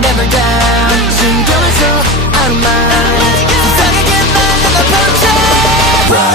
never down 숨겨놨어 out of mind 세상에게 날려가 펀치 혹하고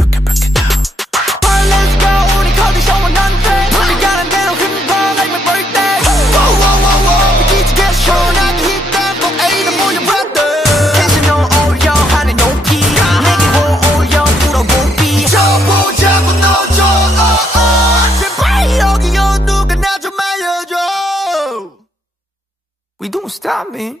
We don't stop me.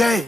Yeah.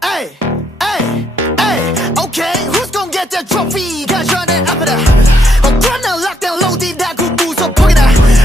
Hey, hey, hey. Okay, who's gonna get that trophy? 가셔는 앞에다. 어떠나 lockdown loading 다 구구석 포기다.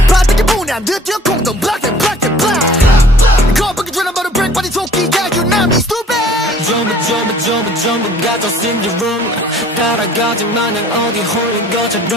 바닥에 보냐 늦어 공동 black and black and black. 거북이 주는 바로 break body 조끼가 유남이 stupid. 전부 전부 전부 전부 가져 in your room 따라가지 마냥 어디 홀린 것처럼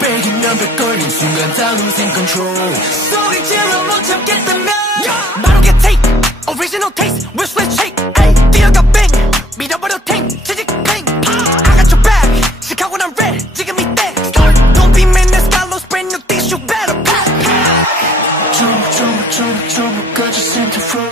빼기면 백 걸린 순간 다 losing control. 소리 질러 못 참겠다면 original taste with switch shake. Ay, 뛰어가 bang 밀어버려 tank 지직 bang. I got your back 시카고 난 red 지금 이때 start. Don't be man that's got lost brand new things you better pack. 전부 전부 전부 전부 가져 center from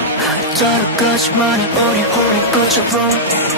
따라가지 마냥 어디 홀린 것처럼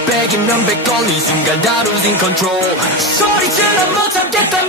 빼기면 백 걸린 순간 다 losing control. 소리 질러 못 참겠다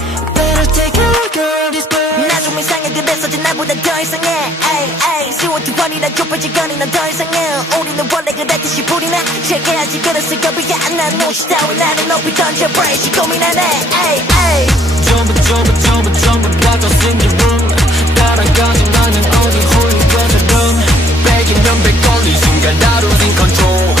이상해. 에이 에이 시원티원이나 좁아지거니 넌더 이상해. 우리는 원래 그랬듯이 불이나 체계하지 그랬을 겁이야. 난 옷이 따위 나는 높이 던져 브레이시 고민하네. 에이 에이. 전부 전부 전부 전부 your room 따라가지 마냥 어디 홀린 것처럼. 빼기면 백 걸린 순간 다 losing control. 소리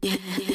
你。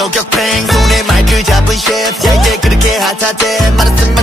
저격팽. 손에 마이크 잡은 셰프. 제게 그렇게 핫하대. 말았으면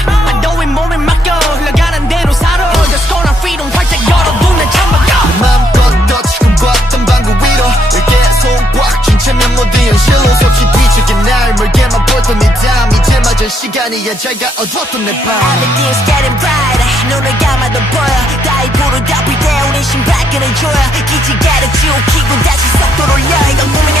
제가 어두웠던 내 밤 Everything's getting brighter. 눈을 감아도 보여. 다이브로 덮을 때 우린 신발 끈을 줘요. 기지개를 지우키고 다시 속도를 올려. 이건 분명히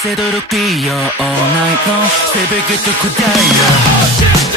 새도록 뛰어 All night long 새벽에 또 고달려